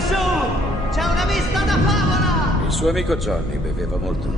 su! C'è una vista da favola! Il suo amico Johnny beveva molto.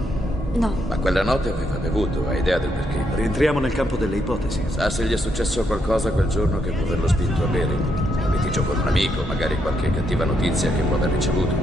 No. Ma quella notte aveva bevuto, ha idea del perché. Rientriamo nel campo delle ipotesi. Sa se gli è successo qualcosa quel giorno che può averlo spinto a bere? Un litigio con un amico, magari qualche cattiva notizia che può aver ricevuto.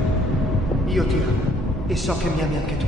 Io ti amo e so che mi ami anche tu.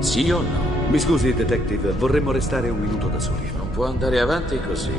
Sì o no? Mi scusi, detective, vorremmo restare un minuto da soli. Non può andare avanti così.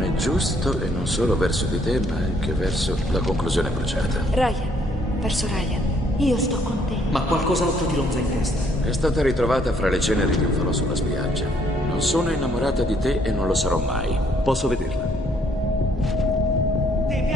Non è giusto e non solo verso di te, ma anche verso la conclusione bruciata. Ryan, verso Ryan. Io sto con te. Ma qualcos'altro ti ronza in testa. È stata ritrovata fra le ceneri di un falò sulla spiaggia. Non sono innamorata di te e non lo sarò mai. Posso vederla?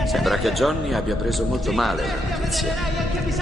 Sembra che Johnny abbia preso molto male la notizia.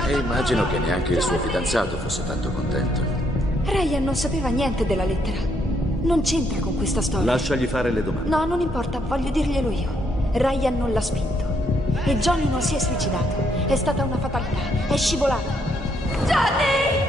E immagino che neanche il suo fidanzato fosse tanto contento. Ryan non sapeva niente della lettera. Non c'entra con questa storia. Lasciagli fare le domande. No, non importa, voglio dirglielo io. Ryan non l'ha spinto. E Johnny non si è suicidato. È stata una fatalità. È scivolato. Johnny!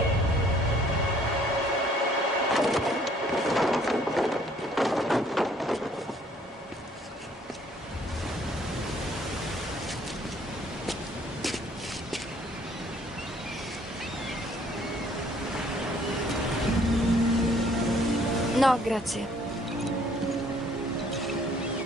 No, grazie.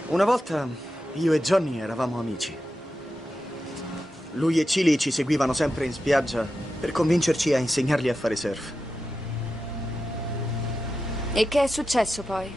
Una volta io e Johnny eravamo amici. Lui e Chili ci seguivano sempre in spiaggia per convincerci a insegnargli a fare surf. E che è successo poi?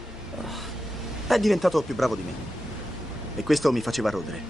È diventato più bravo di me. E questo mi faceva rodere.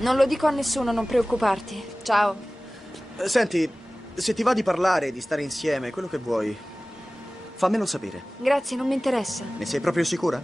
Non lo dico a nessuno, non preoccuparti. Ciao. Senti, se ti va di parlare, di stare insieme, quello che vuoi, fammelo sapere. Grazie, non mi interessa. Ne sei proprio sicura?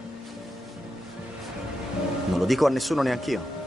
Non lo dico a nessuno neanch'io.